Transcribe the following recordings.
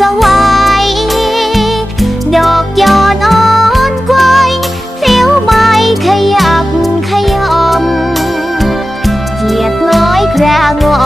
สวัยดอกยอนอ่อนกวายเสียวใบขยับขยอมเหยียดน้อยแครงอ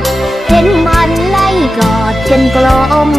ด เห็นมันไล่กอดกันกลม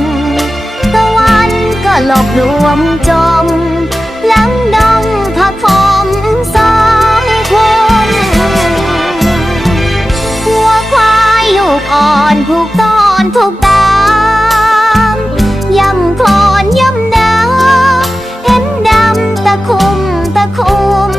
ตะวันก็หลบรวมจมลังดองผักฟอมสองคนหัวควายอยู่อ่อนผูกตอนผูกตา ย่ำโคลนย่ำนาเห็นดำตะคุมตะคุม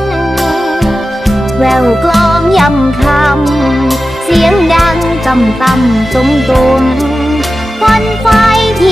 แววกลองยำคำ เสียงดังต่ำต่ำตุ้มตุ้มควันไฟที่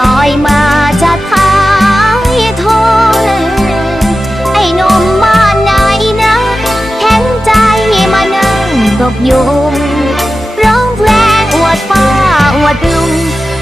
ลอยมาจากท้ายทนไอ้นมมาไหนนะแข็งใจมานั่งตบยุงร้องเพลงอวดป้าอวดลุง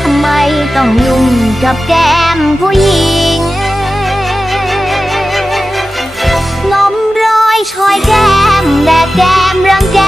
ทำไมต้องยุ่งกับแก้มผู้หญิงนมร้อยชอยแก้มแดกแก้มรังแก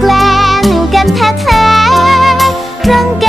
แกล้งกันแท้ๆรังแก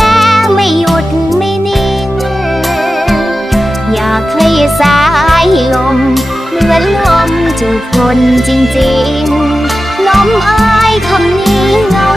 คนจริงๆ น้อมอายคำนี้เงา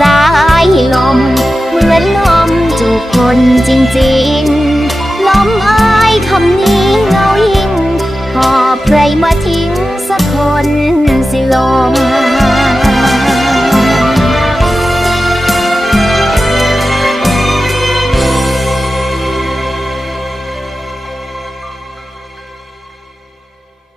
สายลม เหมือนลมจูบคนจริงๆ ลมอายคำนี้เงายิ่งหอบใครมาทิ้งสักคนสิลม